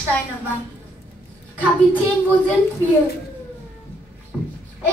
Steine wandten. Kapitän, wo sind wir?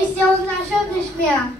Ich sehe unser Schiff nicht mehr.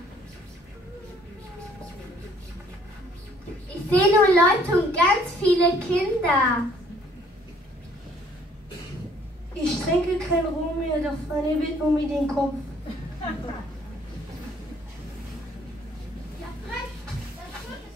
Ich sehe nur Leute und ganz viele Kinder. Ich trinke kein Ruhe mehr, doch vorne wird nur mit den Kopf.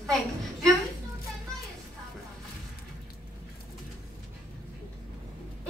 Weg. Halt. Wir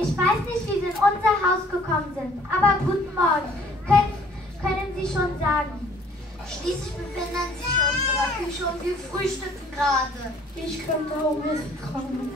Ich weiß nicht, wie Sie in unser Haus gekommen sind, aber guten Morgen. Können, können Sie schon sagen? Schließlich befinden Sie sich in unserer Küche und wir frühstücken gerade. Ich könnte auch mitkommen.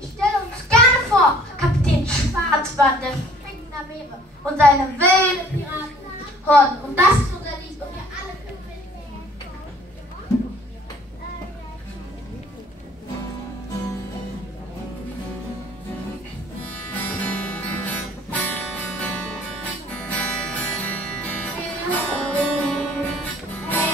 Ich stelle uns gerne vor, Kapitän Schwarzbart der Schrecken der Meere und seine wilde Piratenhorden. Und das ist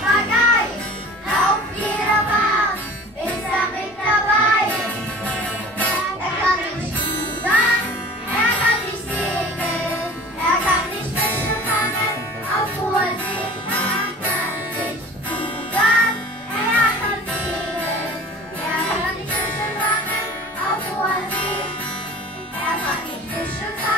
Bye, guys.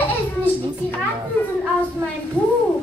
Es nicht, die Piraten sind aus meinem Buch.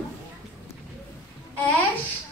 Echt?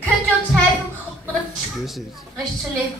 Könnt ihr uns helfen, richtig zu leben?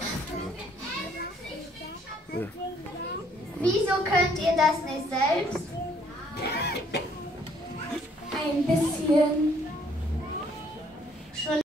Wieso könnt ihr das nicht selbst? Ein bisschen.